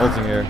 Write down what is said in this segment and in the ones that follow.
Ulting here.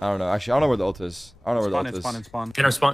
I don't know. Actually, I don't know where the ult is. I don't know where the ult ult spawn is. spawn. In our spawn.